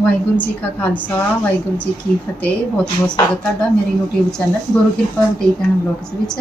ਵਾਹਿਗੁਰੂ ਜੀ ਕਾ ਖਾਲਸਾ, ਵਾਹਿਗੁਰੂ ਜੀ ਕੀ ਫਤਿਹ। ਬਹੁਤ ਬਹੁਤ ਸਵਾਗਤ ਤੁਹਾਡਾ ਮੇਰੇ YouTube ਚੈਨਲ ਗੁਰੂ ਕਿਰਪਾ ਬੁਟੀਕ ਐਂਡ ਬਲੌਗਸ ਵਿੱਚ।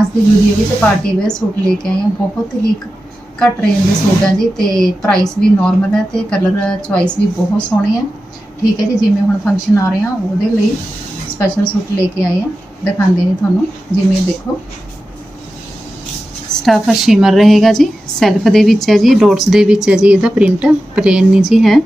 ਅੱਜ ਦੀ ਵੀਡੀਓ ਵਿੱਚ ਪਾਰਟੀ ਵੇਅਰ ਸੂਟ ਲੈ ਕੇ ਆਏ ਹਾਂ। ਬਹੁਤ ਹੀ ਘੱਟ ਰੇਂਜ ਦੇ ਸੂਟ ਆ ਜੀ ਤੇ ਪ੍ਰਾਈਸ ਵੀ ਨਾਰਮਲ ਹੈ ਤੇ ਕਲਰ ਚੁਆਇਸ ਵੀ ਬਹੁਤ ਸੋਹਣੀ ਹੈ ਠੀਕ ਹੈ ਜੀ, ਜਿਵੇਂ ਹੁਣ ਫੰਕਸ਼ਨ ਆ ਰਹੇ ਆ ਉਹਦੇ ਲਈ ਸਪੈਸ਼ਲ ਸੂਟ ਲੈ ਕੇ ਆਏ ਆ ਦਿਖਾਉਂਦੇ ਨੇ ਤੁਹਾਨੂੰ, ਜਿਵੇਂ ਦੇਖੋ। ਸਟਾਫ ਸ਼ਿਮਰ ਰਹੇਗਾ ਜੀ। ਸੈਲਫ ਦੇ ਵਿੱਚ ਹੈ ਜੀ ਡੋਟਸ ਦੇ ਵਿੱਚ ਹੈ ਜੀ, ਇਹਦਾ ਪ੍ਰਿੰਟ ਪਲੇਨ ਨਹੀਂ ਜੀ ਹੈ।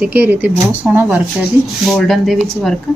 ਤੇ ਘੇਰੇ ਤੇ ਬਹੁਤ ਸੋਹਣਾ ਵਰਕ ਹੈ ਜੀ 골ਡਨ ਦੇ ਵਿੱਚ ਵਰਕ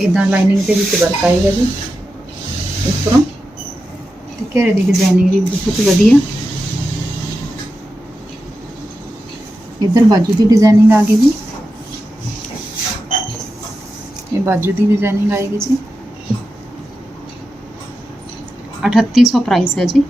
ਇਦਾਂ ਲਾਈਨਿੰਗ ਦੇ ਵਿੱਚ ਵਰਕ ਆਏਗਾ ਜੀ, ਉੱਪਰੋਂ। ਤੇ ਘੇਰੇ ਦੀ ਡਿਜ਼ਾਈਨਿੰਗ ਵੀ ਬਹੁਤ ਵਧੀਆ। ਇਧਰ ਬਾਜੂ ਦੀ ਡਿਜ਼ਾਈਨਿੰਗ ਆ ਗਈ ਜੀ। ਇਹ ਬਾਜੂ ਦੀ ਡਿਜ਼ਾਈਨਿੰਗ ਆਏਗੀ ਜੀ। 3800 ਪ੍ਰਾਈਸ ਹੈ ਜੀ।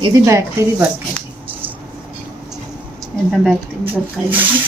ਇਹਦੀ ਬੈਕ ਤੇ ਵੀ ਵਰਕ ਹੈ ਜੀ। ਇਦਾਂ ਬੈਕ ਤੇ ਵੀ ਵਰਕ ਆਈ ਜੀ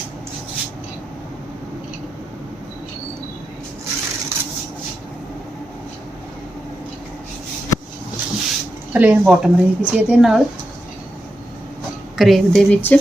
ਪਲੇਨ ਬਾਟਮ ਰਹੇਗੀ ਜੀ ਇਹਦੇ ਨਾਲ। ਕਰੇਵ ਦੇ ਵਿੱਚ।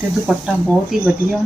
ਤੇ ਦੁਪੱਟਾ ਬਹੁਤ ਹੀ ਵਧੀਆ।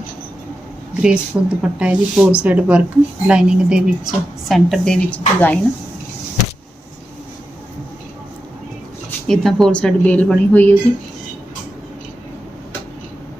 ਗ੍ਰੇਸਫੁਲ ਦੁਪੱਟਾ ਹੈ ਜੀ ਫੋਰ ਸਾਈਡ ਵਰਕ ਲਾਈਨਿੰਗ ਦੇ ਵਿੱਚ ਸੈਂਟਰ ਦੇ ਵਿੱਚ ਡਿਜ਼ਾਈਨ ਇਦਾਂ ਫੋਰ ਸਾਈਡ ਬੇਲ ਬਣੀ ਹੋਈ ਹੈ ਜੀ।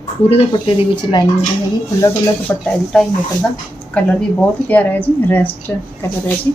ਪੂਰੇ ਦੁਪੱਟੇ ਦੇ ਵਿੱਚ ਲਾਈਨਿੰਗ ਨਹੀਂ ਹੈਗੀ ਖੁੱਲਾ ਖੁੱਲਾ ਦੁਪੱਟਾ ਹੈ ਜੀ 2.5 ਮੀਟਰ ਦਾ। ਕਲਰ ਵੀ ਬਹੁਤ ਪਿਆਰਾ ਹੈ ਜੀ ਰੈਸਟ ਕਲਰ ਹੈ ਜੀ।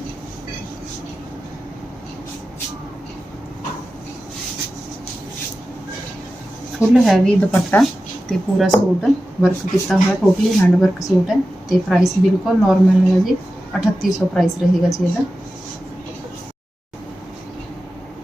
Full heavy dupatta. ਤੇ ਪੂਰਾ ਸੂਟ ਵਰਕ ਕੀਤਾ ਹੋਇਆ ਟੋਟਲੀ ਹੈਂਡ ਵਰਕ ਸੂਟ ਹੈ ਤੇ ਪ੍ਰਾਈਸ ਬਿਲਕੁਲ ਨਾਰਮਲ ਹੈ ਜੀ 3800 ਪ੍ਰਾਈਸ ਰਹੇਗਾ ਜੀ ਇਹਦਾ।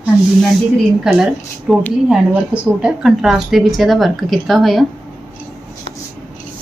ਹਾਂਜੀ, mehndi green colour totally hand work suit ਹੈ ਕੰਟਰਾਸਟ ਦੇ ਵਿੱਚ ਇਹਦਾ ਵਰਕ ਕੀਤਾ ਹੋਇਆ।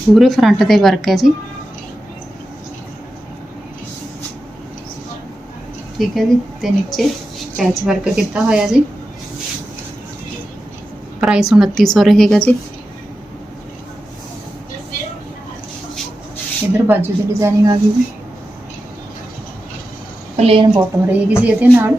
ਪੂਰੇ ਫਰੰਟ ਤੇ ਵਰਕ ਹੈ ਜੀ। ਠੀਕ ਹੈ ਜੀ, ਤੇ ਨੀਚੇ ਪੈਚ ਵਰਕ ਕੀਤਾ ਹੋਇਆ ਜੀ। ਪ੍ਰਾਈਸ 2900 ਰਹੇਗਾ ਜੀ। ਇਧਰ ਬਾਜੂ ਦੀ ਡਿਜ਼ਾਈਨਿੰਗ ਆ ਗਈ ਜੀ। ਪਲੇਨ ਬਾਟਮ ਰਹੇਗੀ ਜੀ ਇਹਦੇ ਨਾਲ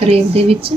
ਕਰੇਵ ਦੇ ਵਿੱਚ।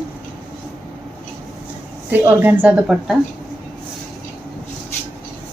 ਤੇ organza dupatta.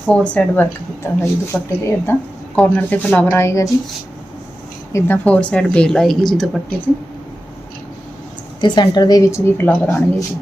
Four side work ਕੀਤਾ ਹੋਇਆ ਜੀ ਦੁਪੱਟੇ ਤੇ ਇਦਾਂ ਕਾਰਨਰ ਤੇ ਫਲਾਵਰ ਆਏਗਾ ਜੀ। ਇਦਾਂ ਫੋਰ ਸਾਈਡ ਬੇਲ ਆਏਗੀ ਜੀ ਦੁਪੱਟੇ ਤੇ। ਤੇ ਸੈਂਟਰ ਦੇ ਵਿੱਚ ਵੀ ਫਲਾਵਰ ਆਣਗੇ ਜੀ।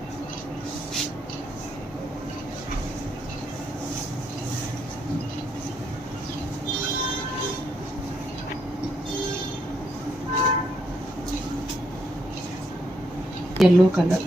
Yellow ਕਲਰ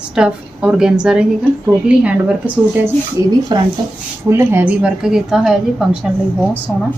ਸਟਫ ਔਰਗੈਂਜ਼ਾ ਰਹੇਗਾ। ਟੋਟਲੀ ਹੈਂਡ ਵਰਕ ਸੂਟ ਹੈ ਜੀ। ਇਹ ਵੀ ਫਰੰਟ ਫੁੱਲ ਹੈਵੀ ਵਰਕ ਕੀਤਾ ਹੋਇਆ ਜੀ। ਫੰਕਸ਼ਨ ਲਈ ਬਹੁਤ ਸੋਹਣਾ।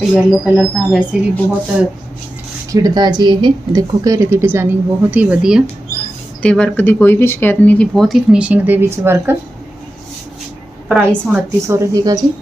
ਤੇ yellow ਕਲਰ ਤਾਂ ਵੈਸੇ ਵੀ ਬਹੁਤ ਖਿੜਦਾ ਜੀ ਇਹ। ਦੇਖੋ ਘੇਰੇ ਦੀ ਡਿਜ਼ਾਈਨਿੰਗ ਬਹੁਤ ਹੀ ਵਧੀਆ। ਤੇ ਵਰਕ ਦੀ ਕੋਈ ਵੀ ਸ਼ਿਕਾਇਤ ਨਹੀਂ ਜੀ। ਬਹੁਤ ਹੀ ਫਿਨਿਸ਼ਿੰਗ ਦੇ ਵਿੱਚ ਵਰਕ ਪ੍ਰਾਈਸ 2900 ਰਹੇਗਾ ਜੀ।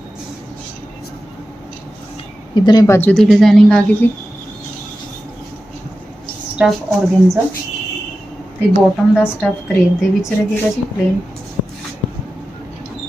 ਇਧਰ ਇਹ ਬਾਜੂ ਦੀ ਡਿਜ਼ਾਈਨਿੰਗ ਆ ਗਈ ਜੀ। ਸਟਫ ਔਰਗੈਂਜ਼ਾ ਤੇ ਬਾਟਮ ਦਾ ਸਟਫ ਕਰੇਵ ਦੇ ਵਿੱਚ ਰਹੇਗਾ ਜੀ ਪਲੇਨ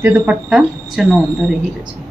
ਤੇ ਦੁਪੱਟਾ ਚਨੌਨ ਦਾ ਰਹੇਗਾ ਜੀ।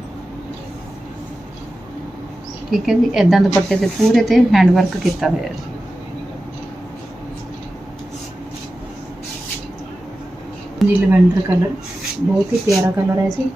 ਠੀਕ ਹੈ ਜੀ ਇਦਾਂ ਦੁਪੱਟੇ ਤੇ ਪੂਰੇ ਤੇ ਹੈਂਡ ਵਰਕ ਕੀਤਾ ਹੋਇਆ ਹੈ ਜੀ ਲਵੈਂਡਰ ਕਲਰ ਬਹੁਤ ਹੀ ਪਿਆਰਾ ਕਲਰ ਹੈ ਜੀ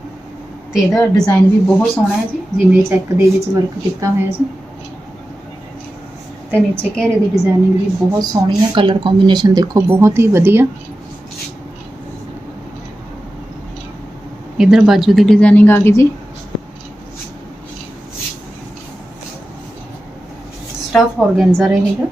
ਤੇ ਇਹਦਾ ਡਿਜ਼ਾਈਨ ਵੀ ਬਹੁਤ ਸੋਹਣਾ ਹੈ ਜੀ, ਜਿਵੇਂ ਚੈੱਕ ਦੇ ਵਿੱਚ ਵਰਕ ਕੀਤਾ ਹੋਇਆ ਜੀ। ਤੇ ਨੀਚੇ ਘੇਰੇ ਦੀ ਡਿਜ਼ਾਈਨਿੰਗ ਵੀ ਬਹੁਤ ਸੋਹਣੀ ਹੈ ਕਲਰ ਕੰਬੀਨੇਸ਼ਨ ਦੇਖੋ ਬਹੁਤ ਹੀ ਵਧੀਆ। ਇਧਰ ਬਾਜੂ ਦੀ ਡਿਜ਼ਾਈਨਿੰਗ ਆ ਗਈ ਜੀ। ਸਟਫ ਔਰਗੈਂਜ਼ਾ ਰਹੇਗਾ।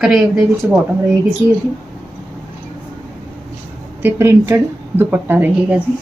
ਕਰੇਵ ਦੇ ਵਿੱਚ ਬਾਟਮ ਰਹੇਗੀ ਜੀ ਇਹਦੀ। ਤੇ ਪ੍ਰਿੰਟਡ ਦੁਪੱਟਾ ਰਹੇਗਾ ਜੀ।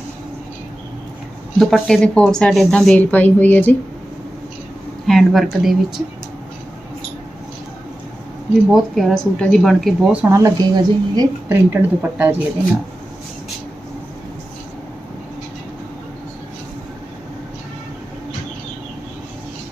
ਦੁਪੱਟੇ ਦੇ ਫੋਰ ਸਾਈਡ ਇਦਾਂ ਬੇਲ ਪਾਈ ਹੋਈ ਹੈ ਜੀ। ਹੈਂਡ ਵਰਕ ਦੇ ਵਿੱਚ। ਇਹ ਬਹੁਤ ਪਿਆਰਾ ਸੂਟ ਹੈ ਜੀ, ਬਣ ਕੇ ਬਹੁਤ ਸੋਹਣਾ ਲੱਗੇਗਾ ਜੀ। ਇਹਦੇ ਪ੍ਰਿੰਟਡ ਦੁਪੱਟਾ ਜੀ ਇਹਦੇ ਨਾਲ।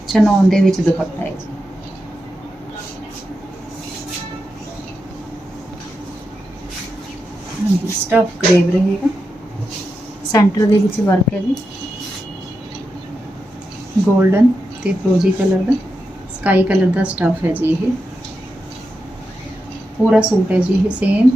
ਚਨੌਨ ਦੇ ਵਿੱਚ ਦੁਪੱਟਾ ਹੈ ਜੀ। ਹਾਂਜੀ ਸਟਫ ਕਰੇਵ ਰਹੇਗਾ। ਸੈਂਟਰ ਦੇ ਵਿੱਚ ਵਰਕ ਹੈ ਜੀ। 골ਡਨ ਤੇ ਫਰੋਜੀ ਕਲਰ ਦਾ ਸਕਾਈ ਕਲਰ ਦਾ ਸਟਫ ਹੈ ਜੀ ਇਹ। ਪੂਰਾ ਸੂਟ ਹੈ ਜੀ ਇਹ ਸੇਮ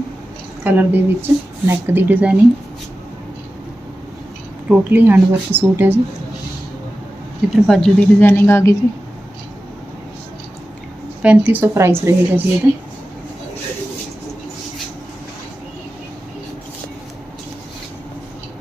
ਕਲਰ ਦੇ ਵਿੱਚ ਨੈਕ ਦੀ designing totally hand work suit ਹੈ ਜੀ। ਇੱਧਰ ਬਾਜੂ ਦੀ ਡਿਜ਼ਾਈਨਿੰਗ ਆ ਗਈ ਜੀ। 3500 ਪ੍ਰਾਈਸ ਰਹੇਗਾ ਜੀ ਇਹਦਾ।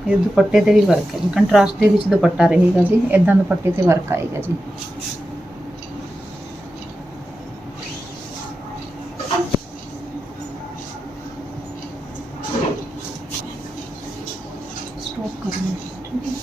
ਇਹ ਦੁਪੱਟੇ ਤੇ ਵੀ ਵਰਕ ਹੈ। ਜੀ ਕੰਟਰਾਸਟ ਦੇ ਵਿੱਚ ਦੁਪੱਟਾ ਰਹੇਗਾ ਜੀ। ਇਦਾਂ ਦੁਪੱਟੇ ਤੇ ਵਰਕ ਆਏਗਾ ਜੀ। ਸਟਾਪ ਕਰਨਾ। ਠੀਕ ਹੈ।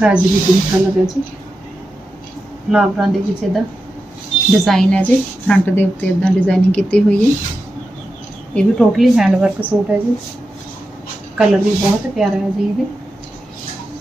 ਗਾਜਰੀ ਪਿੰਕ ਕਲਰ ਹੈ ਜੀ। ਫਲਾਵਰਾਂ ਦੇ ਵਿੱਚ ਇਹਦਾ ਡਿਜ਼ਾਈਨ ਹੈ ਜੀ। ਫਰੰਟ ਦੇ ਉੱਤੇ ਇਦਾਂ ਡਿਜ਼ਾਈਨਿੰਗ ਕੀਤੀ ਹੋਈ ਹੈ। ਇਹ ਵੀ ਟੋਟਲੀ ਹੈਂਡ ਵਰਕ ਸੂਟ ਹੈ ਜੀ। ਕਲਰ ਵੀ ਬਹੁਤ ਪਿਆਰਾ ਹੈ ਜੀ ਇਹਦੇ।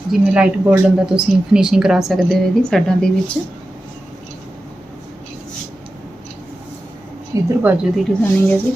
ਜਿਵੇਂ ਲਾਈਟ 골ਡਨ ਦਾ ਤੁਸੀਂ ਫਿਨਿਸ਼ਿੰਗ ਕਰਾ ਸਕਦੇ ਹੋ ਇਹਦੀ ਸਾਈਡਾਂ ਦੇ ਵਿੱਚ। ਇਧਰ ਬਾਜੂ ਦੀ ਡਿਜ਼ਾਈਨਿੰਗ ਹੈ ਜੀ।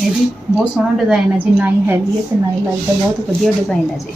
ਇਹ ਵੀ ਬਹੁਤ ਸੋਹਣਾ ਡਿਜ਼ਾਈਨ ਹੈ ਜੀ। ਨਾ ਹੀ ਹੈਵੀ ਹੈ ਤੇ ਨਾ ਹੀ ਲਾਈਟ ਦਾ ਬਹੁਤ ਵਧੀਆ ਡਿਜ਼ਾਈਨ ਹੈ ਜੀ।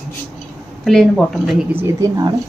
ਪਲੇਨ ਬਾਟਮ ਰਹੇਗੀ ਜੀ ਇਹਦੇ ਨਾਲ।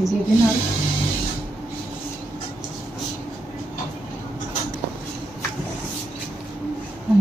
ਜੀ ਇਹਦੇ ਨਾਲ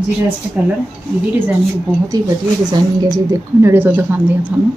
ਹਾਂਜੀ ਰੈਸਟ ਕਲਰ ਇਹਦੀ ਡਿਜ਼ਾਈਨਿੰਗ ਬਹੁਤ ਹੀ ਵਧੀਆ ਡਿਜ਼ਾਈਨਿੰਗ ਹੈ ਜੀ। ਦੇਖੋ ਨੇੜੇ ਤੋਂ ਦਿਖਾਉਂਦੇ ਆ ਤੁਹਾਨੂੰ।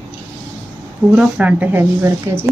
ਪੂਰਾ ਫਰੰਟ ਹੈਵੀ ਵਰਕ ਹੈ ਜੀ।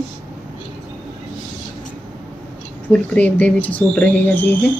ਫੁੱਲ ਕਰੇਵ ਦੇ ਵਿੱਚ ਸੂਟ ਰਹੇਗਾ ਜੀ ਇਹ।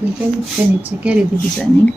ਠੀਕ ਹੈ ਤੇ ਨੀਚੇ ਘੇਰੇ ਦੀ ਡਿਜ਼ਾਈਨਿੰਗ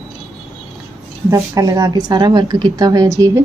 ਦਬਕਾ ਲਗਾ ਕੇ ਸਾਰਾ ਵਰਕ ਕੀਤਾ ਹੋਇਆ ਜੀ ਇਹ।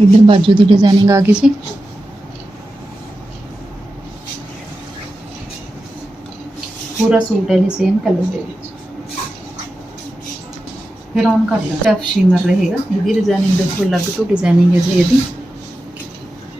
ਇਧਰ ਬਾਜੂ ਦੀ ਡਿਜ਼ਾਈਨਿੰਗ ਆ ਗਈ ਜੀ ਪੂਰਾ ਸੂਟ ਹੈ ਜੀ ਸੇਮ ਕਲਰ ਦੇ ਵਿੱਚ। ਫਿਰ ਔਨ ਕਰ ਲਓ। ਟਫ ਸ਼ਿਮਰ ਰਹੇਗਾ। ਇਹਦੀ ਡਿਜ਼ਾਈਨਿੰਗ ਦੇਖੋ, ਅਲੱਗ ਤੋਂ ਡਿਜ਼ਾਈਨਿੰਗ ਹੈ ਜੀ ਇਹਦੀ।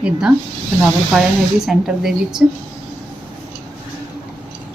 ਇਦਾਂ ਫਲਾਵਰ ਪਾਇਆ ਹੈ ਜੀ ਸੈਂਟਰ ਦੇ ਵਿੱਚ।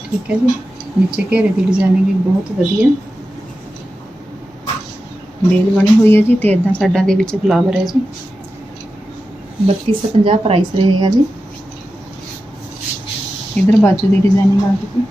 ਠੀਕ ਹੈ ਜੀ। ਨੀਚੇ ਘੇਰੇ ਦੀ ਡਿਜ਼ਾਈਨਿੰਗ ਵੀ ਬਹੁਤ ਵਧੀਆ। ਬੇਲ ਬਣੀ ਹੋਈ ਹੈ ਜੀ ਤੇ ਇਦਾਂ ਸਾਡਾ ਦੇ ਵਿੱਚ ਫਲਾਵਰ ਹੈ ਜੀ। 3250 ਪ੍ਰਾਈਸ ਰਹੇਗਾ ਜੀ। ਇਧਰ ਬਾਜੂ ਦੀ ਡਿਜ਼ਾਈਨਿੰਗ ਆ ਗਈ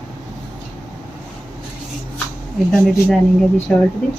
ਇਦਾਂ ਦੀ ਡਿਜ਼ਾਈਨਿੰਗ ਹੈ ਜੀ ਸ਼ਰਟ ਦੀ।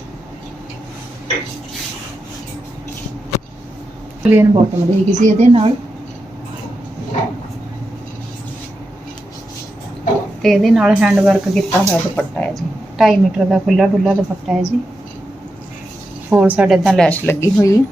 ਪਲੇਨ ਬਾਟਮ ਰਹੇਗੀ ਜੀ ਇਹਦੇ ਨਾਲ। ਤੇ ਇਹਦੇ ਨਾਲ ਹੈਂਡ ਵਰਕ ਕੀਤਾ ਹੋਇਆ ਦੁਪੱਟਾ ਹੈ ਜੀ। 2.5 ਮੀਟਰ ਦਾ ਖੁੱਲਾ ਡੁੱਲਾ ਦੁਪੱਟਾ ਹੈ ਜੀ। ਫੋਰ ਸਾਈਡ ਇਦਾਂ ਲੈਸ਼ ਲੱਗੀ ਹੋਈ ਹੈ।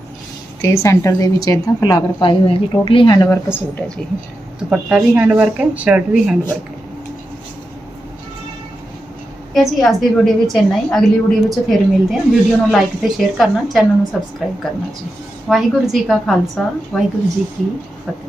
ਤੇ ਸੈਂਟਰ ਦੇ ਵਿੱਚ ਇਦਾਂ ਫਲਾਵਰ ਪਾਏ ਹੋਏ ਆ ਜੀ। ਟੋਟਲੀ ਹੈਂਡ ਵਰਕ ਸੂਟ ਹੈ ਜੀ ਦੁਪੱਟਾ ਵੀ ਹੈਂਡ ਵਰਕ ਹੈ ਸ਼ਰਟ ਵੀ ਹੈਂਡ ਵਰਕ ਹੈ। ਇਹ ਜੀ ਅੱਜ ਦੀ ਵੀਡੀਓ ਵਿੱਚ ਇੰਨਾ ਹੀ। ਅਗਲੀ ਵੀਡੀਓ ਵਿੱਚ ਫਿਰ ਮਿਲਦੇ ਹਾਂ। ਵੀਡੀਓ ਨੂੰ ਲਾਈਕ ਤੇ ਸ਼ੇਅਰ ਕਰਨਾ ਚੈਨਲ ਨੂੰ ਸਬਸਕ੍ਰਾਈਬ ਕਰਨਾ ਜੀ। ਵਾਹਿਗੁਰੂ ਜੀ ਕਾ ਖਾਲਸਾ, ਵਾਹਿਗੁਰੂ ਜੀ ਕੀ ਫਤਿਹ।